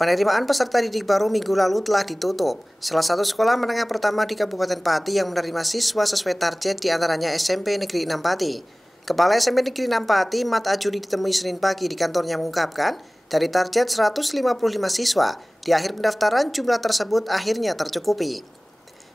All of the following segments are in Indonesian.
Penerimaan peserta didik baru minggu lalu telah ditutup. Salah satu sekolah menengah pertama di Kabupaten Pati yang menerima siswa sesuai target di antaranya SMP Negeri 6 Pati. Kepala SMP Negeri 6 Pati, Mat Ajuri ditemui Senin pagi di kantornya mengungkapkan, dari target 155 siswa, di akhir pendaftaran jumlah tersebut akhirnya tercukupi.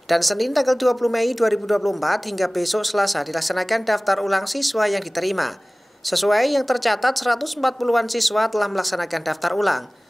Dan Senin tanggal 20 Mei 2024 hingga besok Selasa dilaksanakan daftar ulang siswa yang diterima. Sesuai yang tercatat 140-an siswa telah melaksanakan daftar ulang.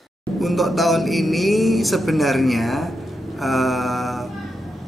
Untuk tahun ini sebenarnya uh,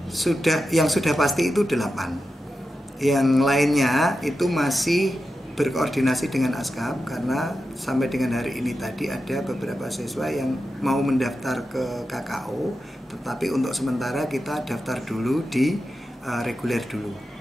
sudah yang sudah pasti itu 8. Yang lainnya itu masih berkoordinasi dengan ASKAP karena sampai dengan hari ini tadi ada beberapa siswa yang mau mendaftar ke KKO tetapi untuk sementara kita daftar dulu di uh, reguler dulu.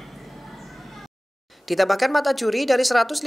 Ditambahkan mata juri dari 155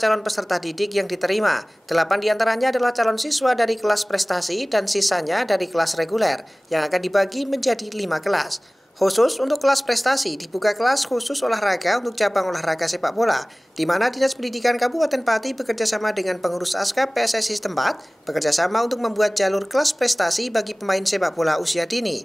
calon peserta didik yang diterima, 8 di antaranya adalah calon siswa dari kelas prestasi dan sisanya dari kelas reguler yang akan dibagi menjadi 5 kelas. Khusus untuk kelas prestasi, dibuka kelas khusus olahraga untuk cabang olahraga sepak bola, di mana Dinas Pendidikan Kabupaten Pati bekerjasama dengan pengurus ASKA PSSI setempat, bekerjasama untuk membuat jalur kelas prestasi bagi pemain sepak bola usia dini.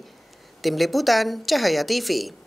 Tim Liputan, Cahaya TV